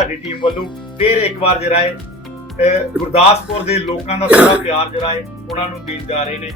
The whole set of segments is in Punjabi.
ਸਾਡੀ ਟੀਮ ਵੱਲੋਂ ਫਿਰ ਇੱਕ ਵਾਰ ਜਿਹੜਾ ਹੈ ਅਹ, ਗੁਰਦਾਸਪੁਰ ਦੇ ਲੋਕਾਂ ਦਾ ਸਾਰਾ ਪਿਆਰ ਜਿਹੜਾ ਹੈ ਉਹਨਾਂ ਨੂੰ ਦੇਣ ਜਾ ਰਹੇ ਨੇ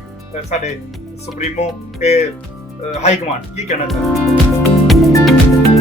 ਸਾਡੇ ਸੁਪਰੀਮੋ ਤੇ ਹਾਈ ਕਮਾਂਡ। ਕੀ ਕਹਿਣਾ ਚਾਹੁੰਦੇ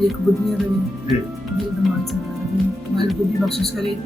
ਦੇਖ ਬੁੱਧੀਆਂ ਦੇਵੇ ਜੀ। ਦਿਲ ਦਿਮਾਗ ਚੰਗਾ ਰਹੇ ਮਨ ਬੁੱਧੀ ਬਖਸ਼ਿਸ਼ ਕਰੇ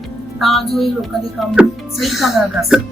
ਤਾਂ ਜੋ ਇਹ ਲੋਕਾਂ ਦੇ ਕੰਮ ਸਹੀ ਢੰਗ ਨਾਲ ਕਰ ਸਕਣ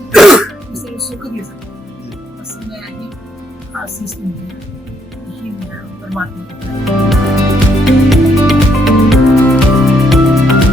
ਕਿਸੇ ਨੂੰ ਸੁੱਖ ਦੇ ਸਕਣ। ਬਸ ਮੈਂ ਇਹ ਆਸੀਸ ਦਿੰਦੀ ਹਾਂ ਇਹੀ ਮੇਰਾ ਪ੍ਰਮਾਤਮਾ ਦਾ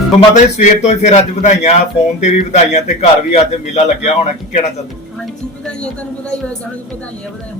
ਤਾਂ। ਮਾਤਾ ਜੀ ਸਵੇਰ ਤੋਂ ਹੀ ਫਿਰ ਅੱਜ ਵਧਾਈਆਂ ਫੋਨ ਤੇ ਵੀ ਵਧਾਈਆਂ ਤੇ ਘਰ ਵੀ ਅੱਜ ਮੇਲਾ ਲੱਗਿਆ ਹੋਣਾ ਕੀ ਕਹਿਣਾ ਚਾਹੁੰਦੇ ਹੋ? ਹਾਂਜੀ ਵਧਾਈਆਂ ਤੁਹਾਨੂੰ ਵਧਾਈ ਹੋਵੇ ਸਾਨੂੰ ਵਧਾਈਆਂ ਵਧਾਈਆਂ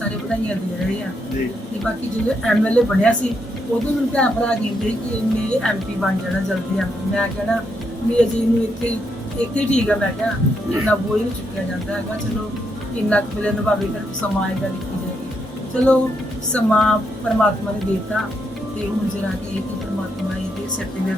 ਸਾਰੇ ਵਧਾਈਆਂ ਦੇ ਰਹੇ ਆ। ਜੀ। ਤੇ ਬਾਕੀ ਜਦੋਂ ਐਮਐਲਏ ਬਣਿਆ ਸੀ ਉਦੋਂ ਮੈਨੂੰ ਭੈਣ ਭਰਾ ਕਹਿੰਦੇ ਕਿ ਇਹਨੇ ਐਮਪੀ ਬਣ ਜਾਣਾ ਜਲਦੀ ਐਮਪੀ ਮੈਂ ਕਹਿਣਾ ਵੀ ਅਜੇ ਨੂੰ ਇੱਥੇ ਇੱਥੇ ਠੀਕ ਆ ਮੈਂ ਕਿਹਾ ਇੰਨਾ ਬੋਝ ਨਹੀਂ ਚੁੱਕਿਆ ਜਾਂਦਾ ਹੈਗਾ। ਚਲੋ ਇੰਨਾ ਕੁ ਮਿਲੇ ਨਿਭਾਵੇ ਫਿਰ ਸਮਾਂ ਆਏਗਾ ਲਿਖੀ ਜਾਏਗੀ ਚਲੋ ਸਮਾਂ ਪਰਮਾਤਮਾ ਨੇ ਦਿੱਤਾ ਤੇ ਹੁਣ ਜਰਾ ਕਿ ਇਹ ਪਰਮਾਤਮਾ ਇਹਦੇ ਸਿਰ ਤੇ ਮੇਰੇ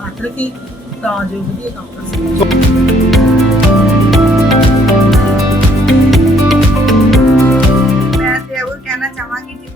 ਹੱਥ ਰੱਖੇ ਤਾਂ ਜੋ ਵਧੀਆ ਕੰਮ ਕਰ ਸਕਣ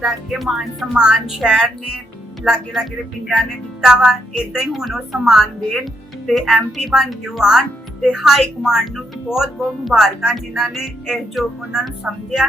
ਜਿੱਦਾਂ ਕਿ ਮਾਨ ਸਨਮਾਨ ਸ਼ਹਿਰ ਨੇ, ਲਾਗੇ ਲਾਗੇ ਦੇ ਪਿੰਡਾਂ ਨੇ ਦਿੱਤਾ ਵਾ। ਇਦਾਂ ਹੀ ਹੁਣ ਉਹ ਸਨਮਾਨ ਦੇਣ ਤੇ ਐਮਪੀ ਬਣ ਕੇ ਉਹ ਤੇ ਹਾਈ ਕਮਾਂਡ ਨੂੰ ਬਹੁਤ ਬਹੁਤ ਮੁਬਾਰਕਾਂ ਜਿਨ੍ਹਾਂ ਨੇ ਇਹ ਜੋ ਉਹਨਾਂ ਨੂੰ ਸਮਝਿਆ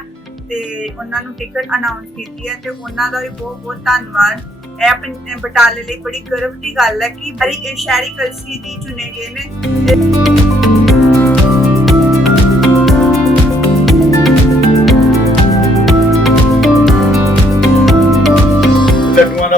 ਤੇ ਉਹਨਾਂ ਨੂੰ ਟਿਕਟ ਅਨਾਉਂਸ ਕੀਤੀ ਹੈ ਤੇ ਉਹਨਾਂ ਦਾ ਵੀ ਬਹੁਤ ਬਹੁਤ ਧੰਨਵਾਦ। ਇਹ ਬਟਾਲੇ ਲਈ ਬੜੀ ਗਰਵ ਦੀ ਗੱਲ ਹੈ ਕਿ ਹਰੀ ਸ਼ਹਿਰੀ ਕਲਸੀ ਦੀ ਚੁਣੇ ਗਏ ਨੇ।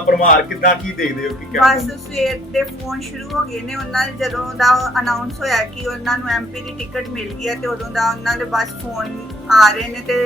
ਭਰਮਾਰ ਕਿੱਦਾਂ ਕੀ ਦੇਖਦੇ ਹੋ ਕੀ ਬਸ ਸਵੇਰ ਦੇ ਫੋਨ ਸ਼ੁਰੂ ਹੋ ਗਏ ਨੇ ਉਹਨਾਂ ਨੇ ਜਦੋਂ ਦਾ ਅਨਾਉਂਸ ਹੋਇਆ ਕਿ ਉਹਨਾਂ ਨੂੰ ਐਮਪੀ ਦੀ ਟਿਕਟ ਮਿਲ ਗਈ ਹੈ ਤੇ ਉਦੋਂ ਦਾ ਉਹਨਾਂ ਦੇ ਬਸ ਫੋਨ ਆ ਰਹੇ ਨੇ ਤੇ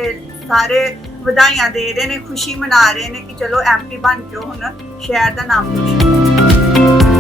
ਸਾਰੇ ਵਧਾਈਆਂ ਦੇ ਰਹੇ ਨੇ ਖੁਸ਼ੀ ਮਨਾ ਰਹੇ ਨੇ ਕਿ ਚਲੋ ਐਮਪੀ ਬਣ ਉਹ ਹੁਣ ਸ਼ਹਿਰ ਦਾ ਨਾਮ ਰੋਸ਼ਨ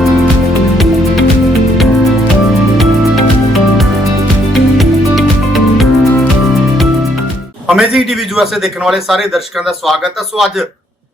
ਅਮੇਜ਼ਿੰਗ ਟੀਵੀ ਯੂਐਸਏ ਦੇਖਣ ਵਾਲੇ ਸਾਰੇ ਦਰਸ਼ਕਾਂ ਦਾ ਸਵਾਗਤ ਹੈ। ਸੋ ਅੱਜ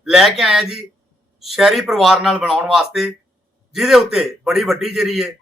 ਲੈ ਕੇ ਆਇਆ ਜੀ ਸ਼ਹਿਰੀ ਪਰਿਵਾਰ ਨਾਲ ਬਣਾਉਣ ਵਾਸਤੇ, ਜਿਹਦੇ ਉੱਤੇ ਬੜੀ ਵੱਡੀ ਜਿਹੜੀ ਹੈ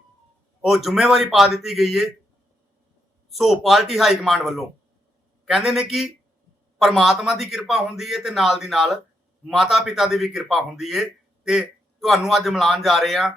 ਉਹ ਜ਼ਿੰਮੇਵਾਰੀ ਪਾ ਦਿੱਤੀ ਗਈ ਹੈ ਸੋ ਪਾਰਟੀ ਹਾਈ ਕਮਾਂਡ ਵੱਲੋਂ। ਕਹਿੰਦੇ ਨੇ ਕਿ ਪਰਮਾਤਮਾ ਦੀ ਕਿਰਪਾ ਹੁੰਦੀ ਹੈ ਤੇ ਨਾਲ ਦੀ ਨਾਲ ਮਾਤਾ ਪਿਤਾ ਦੀ ਵੀ ਕਿਰਪਾ ਹੁੰਦੀ ਹੈ ਤੇ ਤੁਹਾਨੂੰ ਅੱਜ ਮਿਲਾਨ ਜਾ ਰਹੇ ਆ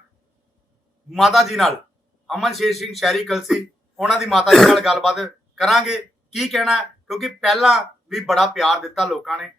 ਮਾਤਾ ਜੀ ਨਾਲ, ਅਮਨ ਸ਼ੇਰ ਸਿੰਘ ਸ਼ਹਿਰੀ ਕਲਸੀ, ਉਹਨਾਂ ਦੀ ਮਾਤਾ ਜੀ ਨਾਲ ਗੱਲਬਾਤ ਕਰਾਂਗੇ, ਕੀ ਕਹਿਣਾ ਕਿਉਂਕਿ ਪਹਿਲਾਂ ਵੀ ਬੜਾ ਪਿਆਰ ਦਿੱਤਾ ਲੋਕਾਂ ਨੇ,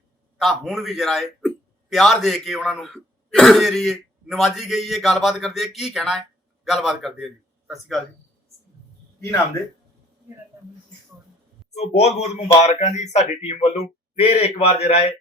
ਤਾਂ ਹੁਣ ਵੀ ਜਰਾ ਇਹ ਪਿਆਰ ਦੇ ਕੇ ਉਹਨਾਂ ਨੂੰ ਦੇ ਰਹੀ ਹੈ ਨਵਾਜੀ ਗਈ ਹੈ ਗੱਲਬਾਤ ਕਰਦੇ ਆ ਕੀ ਕਹਿਣਾ ਹੈ? ਗੱਲਬਾਤ ਕਰਦੇ ਆ ਜੀ। ਸਤਿ ਸ਼੍ਰੀ ਅਕਾਲ ਜੀ। ਕੀ ਨਾਮ ਦੇ? ਸੋ ਬਹੁਤ ਬਹੁਤ ਮੁਬਾਰਕਾਂ ਜੀ ਸਾਡੀ ਟੀਮ ਵੱਲੋਂ। ਫਿਰ ਇੱਕ ਵਾਰ ਜਿਹੜਾ ਹੈ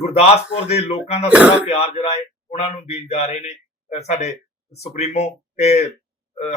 ਗੁਰਦਾਸਪੁਰ ਦੇ ਲੋਕਾਂ ਦਾ ਸਾਰਾ ਪਿਆਰ ਜਿਹੜਾ ਹੈ ਉਹਨਾਂ ਨੂੰ ਦੇਣ ਜਾ ਰਹੇ ਨੇ ਸਾਡੇ ਸੁਪਰੀਮੋ ਤੇ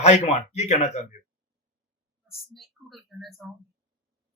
ਹਾਈ ਕਮਾਂਡ। ਕੀ ਕਹਿਣਾ ਚਾਹੁੰਦੇ ਹੋ? ਬਸ ਮੈਂ ਇੱਕੋ ਗੱਲ ਕਹਿਣਾ ਚਾਹੂੰਗੀ।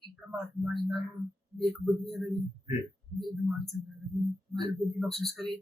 ਕਿ ਪ੍ਰਮਾਤਮਾ ਇਹਨਾਂ ਨੂੰ ਦੇਖ ਬੁੱਧੀਆਂ ਦੇਵੇ ਜੀ। ਦਿਲ ਦਿਮਾਗ ਚੰਗਾ ਰਹੇ ਮਨ ਬੁੱਧੀ ਬਖਸ਼ਿਸ਼ ਕਰੇ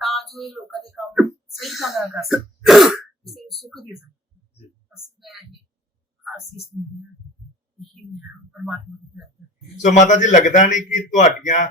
ਤਾਂ ਜੋ ਇਹ ਲੋਕਾਂ ਦੇ ਕੰਮ ਸਹੀ ਢੰਗ ਨਾਲ ਕਰ ਸਕਣ ਨੂੰ ਸੁੱਖ ਦੇ ਸਕਣ ਜੀ। ਬਸ ਮੈਂ ਇਹ ਆਸੀਸ ਦਿੰਦੀ ਹਾਂ ਇਹੀ ਮੇਰਾ ਪਰਮਾਤਮਾ ਦੀ ਪ੍ਰਾਰਥਨਾ ਸੋ ਮਾਤਾ ਜੀ ਲੱਗਦਾ ਨਹੀਂ ਕਿ ਤੁਹਾਡੀਆਂ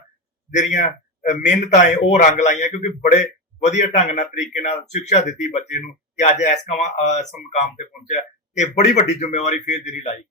ਜਿਹੜੀਆਂ ਮਿਹਨਤਾਂ ਹੈ ਉਹ ਰੰਗ ਲਾਈਆਂ ਕਿਉਂਕਿ ਬੜੇ ਵਧੀਆ ਢੰਗ ਨਾਲ ਤਰੀਕੇ ਨਾਲ ਸਿੱਖਿਆ ਦਿੱਤੀ ਬੱਚੇ ਨੂੰ ਕਿ ਅੱਜ ਇਸ ਕਮਾ ਇਸ ਮੁਕਾਮ ਤੇ ਪਹੁੰਚਿਆ ਤੇ ਬੜੀ ਵੱਡੀ ਜ਼ਿੰਮੇਵਾਰੀ ਫੇਰ ਜਿਹੜੀ ਲਾਈ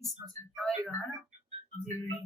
ਚਲੋ ਉਹਦੀ ਕਿਸਮਤ ਚੰਗਾ ਹੋਏਗਾ ਹੈ ਜਿਵੇਂ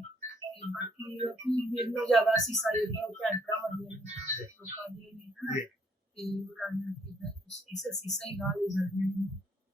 ਤੇ ਬਾਕੀ ਆਪਣੀ ਮੈਨੂੰ ਜ਼ਿਆਦਾ ਅਸੀਂ ਸਾਰੇ ਲੋਕ ਭੈਣ ਭਰਾਵਾਂ ਦੀਆਂ ਨੇ, ਲੋਕਾਂ ਦੀਆਂ ਨੇ ਹੈ ਨਾ ਜੀ। ਤੇ ਉਹਨਾਂ ਨੇ ਕਿਹਾ ਇਸ ਸੀਸਾਂ ਹੀ ਨਾਲ ਲੈ ਜਾਂਦੇ ਨੇ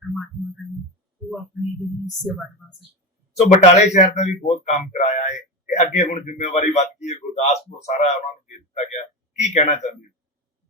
ਪਰਮਾਤਮਾ ਕਰੇ ਉਹ ਆਪਣੀ ਜਿਹੜੀ ਸੇਵਾ ਨਿਭਾ ਸਕੇ ਸੋ ਬਟਾਲੇ ਸ਼ਹਿਰ ਦਾ ਵੀ ਬਹੁਤ ਕੰਮ ਕਰਾਇਆ ਹੈ ਤੇ ਅੱਗੇ ਹੁਣ ਜ਼ਿੰਮੇਵਾਰੀ ਵੱਧ ਗਈ ਹੈ ਗੁਰਦਾਸਪੁਰ ਸਾਰਾ ਉਹਨਾਂ ਨੂੰ ਦੇ ਦਿੱਤਾ ਗਿਆ ਕੀ ਕਹਿਣਾ ਚਾਹੁੰਦੇ ਹੋ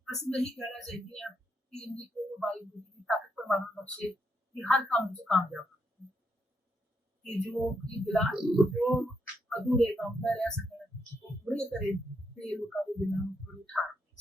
ਬਸ ਮੈਂ ਇਹੀ ਕਹਿਣਾ ਚਾਹੁੰਦੀ ਹਾਂ ਕਿ ਇੰਨੀ ਕੋ ਬਾਈ ਬੁੱਧੀ ਦੀ ਤਾਕਤ ਪਰਮਾਤਮਾ ਬਖਸ਼ੇ ਕਿ ਹਰ ਕੰਮ ਵਿੱਚ ਕਾਮਯਾਬ ਕਿ ਜੋ ਕਿ ਦਿਲਾਂ ਜੋ ਅਧੂਰੇ ਕੰਮ ਕਰ ਰਿਹਾ ਸਕਣ ਉਹ ਪੂਰੇ ਕਰੇ ਤੇ ਲੋਕਾਂ ਦੇ ਦਿਲਾਂ ਨੂੰ ਪੂਰੀ ਠਾਰ ਦੇ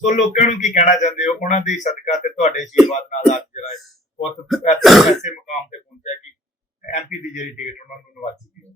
ਸੋ ਲੋਕਾਂ ਨੂੰ ਕੀ ਕਹਿਣਾ ਚਾਹੁੰਦੇ ਹੋ? ਉਹਨਾਂ ਦੀ ਸਦਕਾ ਤੇ ਤੁਹਾਡੇ ਆਸ਼ੀਰਵਾਦ ਨਾਲ ਅੱਜ ਜਿਹੜਾ ਬਹੁਤ ਐਸੇ ਮੁਕਾਮ ਤੇ ਪਹੁੰਚਿਆ ਕਿ ਐਮਪੀ ਦੀ ਜਿਹੜੀ ਟਿਕਟ ਉਹਨਾਂ ਨੂੰ ਨਵਾਜੀ ਗਈ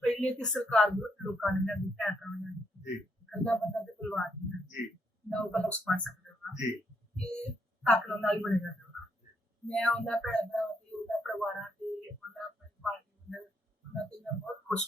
ਪਹਿਲੇ ਤੇ ਸਰਕਾਰ ਦੇ ਲੋਕਾਂ ਨੇ ਨਾ ਦਿੱਤਾ ਹੈ ਜੀ। ਕੱਲਾ ਬੰਦਾ ਤੇ ਪਰਿਵਾਰ ਨਹੀਂ ਜੀ। ਨਾ ਉਹ ਕਲਕ ਸਕਦਾ ਵਾ। ਜੀ। ਇਹ ਤਾਕਤ ਨਾਲ ਹੀ ਬਣ ਜਾਂਦਾ ਵਾ। ਮੈਂ ਉਹਨਾਂ ਭੈਣ ਭਰਾਵਾਂ ਤੇ ਉਹਨਾਂ ਪਰਿਵਾਰਾਂ ਤੇ ਉਹਨਾਂ ਪਰਿਵਾਰ ਦੇ ਅੰਦਰ ਉਹਨਾਂ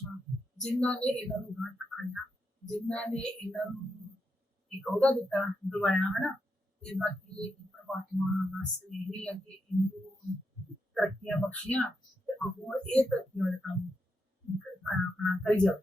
ਹਾਂ ਜਿਨ੍ਹਾਂ ਨੇ ਇਹਨਾਂ ਨੂੰ ਗਾਂਠ ਰੱਖਿਆ ਜਿਨ੍ਹਾਂ ਨੇ ਇਹਨਾਂ ਨੂੰ ਇੱਕ ਅਹੁਦਾ ਦਿੱਤਾ ਦਵਾਇਆ ਹਨਾ? ਤੇ ਬਾਕੀ ਇਹ ਪ੍ਰਮਾਤਮਾ ਬਸ ਇਹ ਹੈ ਕਿ ਇਹਨੂੰ ਤਰੱਕੀਆਂ ਬਖਸ਼ੀਆਂ ਤੇ ਅੱਗੋਂ ਇਹ ਤਰੱਕੀ ਵਾਲੇ ਕੰਮ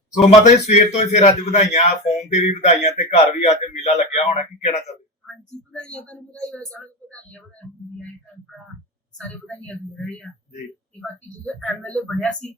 ਸੋ ਮਾਤਾ ਜੀ ਸਵੇਰ ਤੋਂ ਹੀ ਫਿਰ ਅੱਜ ਵਧਾਈਆਂ ਫੋਨ ਤੇ ਵੀ ਵਧਾਈਆਂ ਤੇ ਘਰ ਵੀ ਅੱਜ ਮੇਲਾ ਲੱਗਿਆ ਹੋਣਾ ਕੀ ਕਹਿਣਾ ਚਾਹੁੰਦੇ? ਹਾਂਜੀ ਵਧਾਈਆਂ ਤੁਹਾਨੂੰ ਵਧਾਈ ਹੋਵੇ ਸਾਨੂੰ ਵਧਾਈਆਂ ਵਧਾਈਆਂ ਹੁੰਦੀਆਂ ਹੈ ਭੈਣ ਭਰਾ ਸਾਰੇ ਵਧਾਈਆਂ ਦੇ ਰਹੇ ਆ। ਜੀ। ਤੇ ਬਾਕੀ ਜਦੋਂ ਐਮਐਲਏ ਬਣਿਆ ਸੀ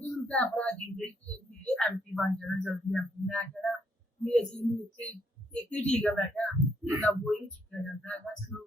ਵੀ ਭੈਣ ਭਰਾ ਕਹਿੰਦੇ ਕਿ ਇਹ ਐਮਪੀ ਬਣ ਜਾਣਾ ਜਲਦੀ ਐਮਪੀ ਮੈਂ ਕਹਿੰਦਾ ਵੀ ਅਸੀਂ ਨੂੰ ਇੱਥੇ ਇੱਥੇ ਠੀਕ ਆ ਮੈਂ ਕਿਹਾ ਇੰਨਾ ਬੋਝ ਨਹੀਂ ਚੁੱਕਿਆ ਜਾਂਦਾ ਹੈਗਾ। ਚਲੋ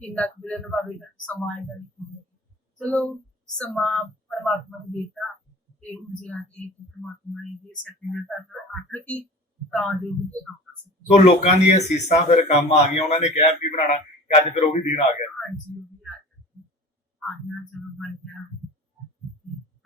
ਇੰਨਾ ਕੁ ਬਿਲੇ ਨਿਭਾਵੇ ਤਾਂ ਸਮਾਂ ਇਹਦਾ ਨਹੀਂ ਚਲੋ ਸਮਾਂ ਪਰਮਾਤਮਾ ਨੇ ਦਿੱਤਾ ਤੇ ਹੁਣ ਜਿਹੜਾ ਕਿ ਪਰਮਾਤਮਾ ਨੇ ਦੇ ਸਕਦੇ ਤੱਕ ਅੱਖ ਕੀ ਤਾਂ ਜੋ ਵੀ ਇਹ ਕੰਮ ਕਰ ਸਕੇ। ਸੋ ਲੋਕਾਂ ਦੀਆਂ ਸੀਸਾਂ ਫਿਰ ਕੰਮ ਆ ਗਈਆਂ ਉਹਨਾਂ ਨੇ ਕਿਹਾ ਵੀ ਬਣਾਣਾ ਤੇ ਅੱਜ ਫਿਰ ਉਹ ਵੀ ਦਿਨ ਆ ਗਿਆ। ਹਾਂਜੀ ਉਹ ਵੀ ਆ ਗਿਆ। ਆ ਗਿਆ ਚਲੋ ਬਣ ਗਿਆ।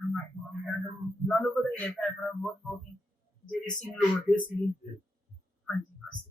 ਤੇ ਪਰਮਾਤਮਾ ਨੇ ਉਹਨਾਂ ਨੂੰ ਉਹਨਾਂ ਨੂੰ ਵਧਾਈਆਂ ਭੈਣ ਭਰਾ ਬਹੁਤ ਬਹੁਤ ਜਿਹੜੇ ਸੀ ਲੋੜਦੇ ਸੀ ਹਾਂਜੀ ਬਸ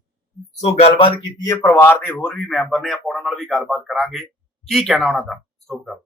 ਸੋ ਗੱਲਬਾਤ ਕੀਤੀ ਹੈ, ਪਰਿਵਾਰ ਦੇ ਹੋਰ ਵੀ ਮੈਂਬਰ ਨੇ, ਆਪਾਂ ਉਹਨਾਂ ਨਾਲ ਵੀ ਗੱਲਬਾਤ ਕਰਾਂਗੇ। ਕੀ ਕਹਿਣਾ ਉਹਨਾਂ ਦਾ? ਸਟੋਪ ਕਰ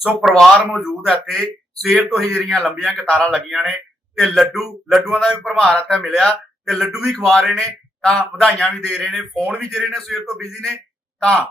ਸੋ ਪਰਿਵਾਰ ਮੌਜੂਦ ਹੈ ਇੱਥੇ। ਸਵੇਰ ਤੋਂ ਹੀ ਜਿਹੜੀਆਂ ਲੰਬੀਆਂ ਕਤਾਰਾਂ ਲੱਗੀਆਂ ਨੇ ਤੇ ਲੱਡੂ, ਲੱਡੂਆਂ ਦਾ ਵੀ ਭਰਮਾਰ ਇੱਥੇ ਮਿਲਿਆ ਤੇ ਲੱਡੂ ਵੀ ਖਵਾ ਰਹੇ ਨੇ, ਤਾਂ ਵਧਾਈਆਂ ਵੀ ਦੇ ਰਹੇ ਨੇ, ਫੋਨ ਵੀ ਜਿਹੜੇ ਨੇ ਸਵੇਰ ਤੋਂ ਬਿਜ਼ੀ ਨੇ, ਤਾਂ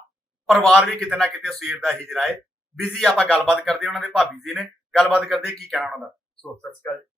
ਪਰਿਵਾਰ ਵੀ ਕਿਤੇ ਨਾ ਕਿਤੇ ਸਵੇਰ ਦਾ ਹੀ ਜਰਾਏ ਬਿਜ਼ੀ ਆਪਾਂ ਗੱਲਬਾਤ ਕਰਦੇ ਉਹਨਾਂ ਦੇ ਭਾਬੀ ਜੀ ਨੇ। ਗੱਲਬਾਤ ਕਰਦੇ ਕੀ ਕਹਿਣਾ ਉਹਨਾਂ ਦਾ। ਸੋ ਸਤਿ ਸ਼੍ਰੀ ਅਕਾਲ ਜੀ।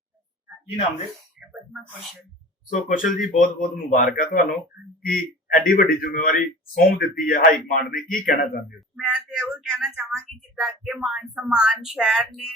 ਕੀ ਨਾਮ ਦੇ ਪਦਮਾ ਕੌਸ਼ਲ। ਸੋ ਕੁਸ਼ਲ ਜੀ ਬਹੁਤ ਬਹੁਤ ਮੁਬਾਰਕਾਂ ਤੁਹਾਨੂੰ ਕਿ ਐਡੀ ਵੱਡੀ ਜ਼ਿੰਮੇਵਾਰੀ ਸੌਂਪ ਦਿੱਤੀ ਹੈ ਹਾਈ ਕਮਾਂਡ ਨੇ। ਕੀ ਕਹਿਣਾ ਚਾਹੁੰਦੇ ਹੋ? ਮੈਂ ਤੇ ਉਹ ਕਹਿਣਾ ਚਾਹਾਂਗੀ ਜਿੱਦਾਂ ਅੱਗੇ ਮਾਨ ਸਨਮਾਨ ਸ਼ਹਿਰ ਨੇ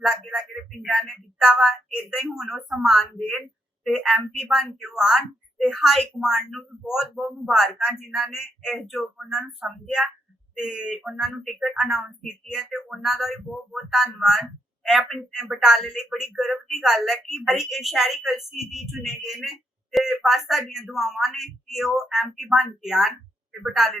ਲਾਗੇ ਲਾਗੇ ਦੇ ਪਿੰਡਾਂ ਨੇ ਦਿੱਤਾ ਵਾ ਇਦਾਂ ਹੀ ਹੁਣ ਉਹ ਸਨਮਾਨ ਦੇਣ ਤੇ ਐਮਪੀ ਬਣ ਕੇ ਆਉਣ ਤੇ ਹਾਈ ਕਮਾਂਡ ਨੂੰ ਵੀ ਬਹੁਤ ਬਹੁਤ ਮੁਬਾਰਕਾਂ ਜਿਨ੍ਹਾਂ ਨੇ ਇਹ ਜੋ ਉਹਨਾਂ ਨੂੰ ਸਮਝਿਆ। ਤੇ ਉਹਨਾਂ ਨੂੰ ਟਿਕਟ ਅਨਾਉਂਸ ਕੀਤੀ ਹੈ ਤੇ ਉਹਨਾਂ ਦਾ ਵੀ ਬਹੁਤ ਬਹੁਤ ਧੰਨਵਾਦ। ਇਹ ਬਟਾਲੇ ਲਈ ਬੜੀ ਗਰਵ ਦੀ ਗੱਲ ਹੈ ਕਿ ਬੜੀ ਇਹ ਸ਼ਹਿਰੀ ਕਲਸੀ ਦੀ ਚੁਣੇ ਗਏ ਨੇ ਤੇ ਬਸ ਸਾਡੀਆਂ ਦੁਆਵਾਂ ਨੇ ਕਿ ਉਹ ਐਮਪੀ ਬਣ ਕੇ ਆਣ ਤੇ ਬਟਾਲੇ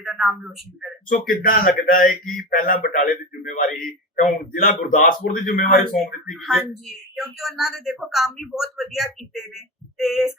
ਦਾ ਨਾਮ ਰੋਸ਼ਨ ਕਰਨ। ਸੋ ਕਿੱਦਾਂ ਲੱਗਦਾ ਹੈ ਕਿ ਪਹਿਲਾਂ ਬਟਾਲੇ ਦੀ ਜ਼ਿੰਮੇਵਾਰੀ ਸੀ ਤੇ ਹੁਣ ਜ਼ਿਲ੍ਹਾ ਗੁਰਦਾਸਪੁਰ ਦੀ ਜ਼ਿੰਮੇਵਾਰੀ। ਸੌਂਪ ਦਿੱਤੀ ਗਈ ਹੈ? ਹਾਂਜੀ। ਕਿਉਂਕਿ ਉਹਨਾਂ ਦੇ ਦੇਖੋ ਕੰਮ ਵੀ ਬਹੁਤ ਵਧੀਆ ਕੀਤੇ ਨੇ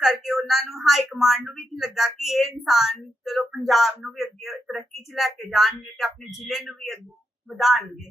ਕਰਕੇ ਉਹਨਾਂ ਨੂੰ ਹਾਈ ਕਮਾਂਡ ਨੂੰ ਵੀ ਲੱਗਾ ਕਿ ਇਹ ਇਨਸਾਨ ਚਲੋ ਪੰਜਾਬ ਨੂੰ ਵੀ ਅੱਗੇ ਤਰੱਕੀ 'ਚ ਲੈ ਕੇ ਜਾਣਗੇ ਤੇ ਆਪਣੇ ਜ਼ਿਲ੍ਹੇ ਨੂੰ ਵੀ ਅੱਗੇ ਵਧਾਣਗੇ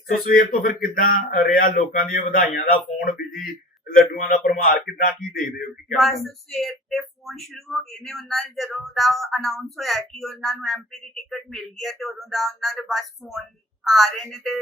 ਸੋ ਸਵੇਰ ਤੋਂ ਫਿਰ ਕਿੱਦਾਂ ਰਿਹਾ ਲੋਕਾਂ ਦੀਆਂ ਵਧਾਈਆਂ ਦਾ ਫੋਨ ਬਿਜ਼ੀ ਲੱਡੂਆਂ ਦਾ ਭਰਮਾਰ ਕਿੱਦਾਂ ਕੀ ਦੇਖਦੇ ਹੋ ਕੀ ਕਹਿਣਾ ਬਸ? ਸਵੇਰ ਤੇ ਫੋਨ ਸ਼ੁਰੂ ਹੋ ਗਏ ਨੇ ਉਹਨਾਂ ਨੇ ਜਦੋਂ ਦਾ ਅਨਾਉਂਸ ਹੋਇਆ ਕਿ ਉਹਨਾਂ ਨੂੰ ਐਮਪੀ ਦੀ ਟਿਕਟ ਮਿਲ ਗਈ ਹੈ ਤੇ ਉਦੋਂ ਦਾ ਉਹਨਾਂ ਦੇ ਬਸ ਫੋਨ ਆ ਰਹੇ ਨੇ ਤੇ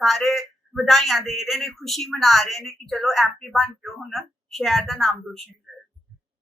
ਸਾਰੇ ਵਧਾਈਆਂ ਦੇ ਰਹੇ ਨੇ ਖੁਸ਼ੀ ਮਨਾ ਰਹੇ ਨੇ ਕਿ ਚਲੋ ਐਮਪੀ ਬਣ ਕੇ ਹੁਣ ਸ਼ਹਿਰ ਦਾ ਨਾਮ ਰੋਸ਼ਨ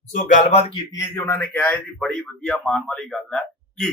ਸੋ ਗੱਲਬਾਤ ਕੀਤੀ ਹੈ ਜੀ, ਉਹਨਾਂ ਨੇ ਕਿਹਾ ਹੈ ਜੀ, ਬੜੀ ਵਧੀਆ ਮਾਣ ਵਾਲੀ ਗੱਲ ਹੈ ਕਿ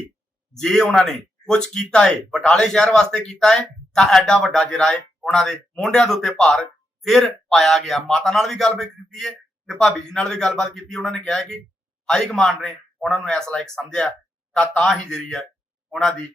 ਜੇ ਉਹਨਾਂ ਨੇ ਕੁਝ ਕੀਤਾ ਹੈ, ਬਟਾਲੇ ਸ਼ਹਿਰ ਵਾਸਤੇ ਕੀਤਾ ਹੈ, ਤਾਂ ਐਡਾ ਵੱਡਾ ਜਰਾਏ ਉਹਨਾਂ ਦੇ ਮੋਢਿਆਂ ਦੇ ਉੱਤੇ ਭਾਰ ਫਿਰ ਪਾਇਆ ਗਿਆ। ਮਾਤਾ ਨਾਲ ਵੀ ਗੱਲਬਾਤ ਕੀਤੀ ਹੈ ਤੇ ਭਾਬੀ ਜੀ ਨਾਲ ਵੀ ਗੱਲਬਾਤ ਕੀਤੀ ਉਹਨਾਂ ਨੇ ਕਿਹਾ ਕਿ ਹਾਈ ਕਮਾਂਡ ਨੇ ਉਹਨਾਂ ਨੂੰ ਇਸ ਲਾਇਕ ਸਮਝਿਆ, ਤਾਂ ਤਾਂ ਹੀ ਜਿਹੜੀ ਹੈ ਉਹਨਾਂ ਦੀ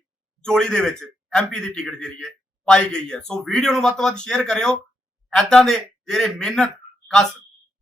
ਚੋਲੀ ਦੇ ਵਿੱਚ ਐਮਪੀ ਦੀ ਟਿਕਟ ਜਿਹੜੀ ਹੈ ਪਾਈ ਗਈ ਹੈ। ਸੋ ਵੀਡੀਓ ਨੂੰ ਵੱਧ ਤੋਂ ਵੱਧ ਸ਼ੇਅਰ ਕਰਿਓ। ਐਦਾਂ ਦੇ ਜਿਹੜੇ ਮਿਹਨਤ ਕਸ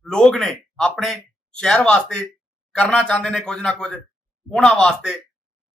ਲੋਕ ਨੇ ਆਪਣੇ ਸ਼ਹਿਰ ਵਾਸਤੇ ਕਰਨਾ ਚਾਹੁੰਦੇ ਨੇ ਕੁਝ ਨਾ ਕੁਝ, ਉਹਨਾਂ ਵਾਸਤੇ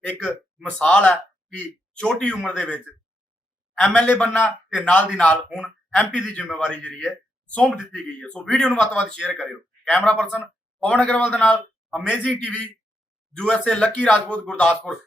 ਇੱਕ ਮਿਸਾਲ ਹੈ ਕਿ ਛੋਟੀ ਉਮਰ ਦੇ ਵਿੱਚ ਐਮਐਲਏ ਬੰਨਾ ਤੇ ਨਾਲ ਦੀ ਨਾਲ ਹੁਣ ਐਮਪੀ ਦੀ ਜ਼ਿੰਮੇਵਾਰੀ ਜਿਹੜੀ ਹੈ ਸੌਂਪ ਦਿੱਤੀ ਗਈ ਹੈ। ਸੋ ਵੀਡੀਓ ਨੂੰ ਵੱਧ ਤੋਂ ਵੱਧ ਸ਼ੇਅਰ ਕਰਿਓ। ਕੈਮਰਾ ਪਰਸਨ ਪਵਨ ਅਗਰਵਾਲ ਦੇ ਨਾਲ amazing TV USA Lucky Rajput, Gurdaspur.